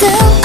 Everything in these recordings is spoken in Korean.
myself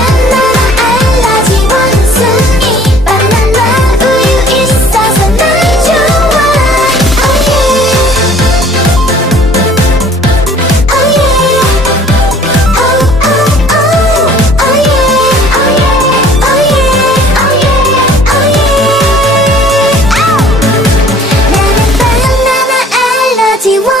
希望。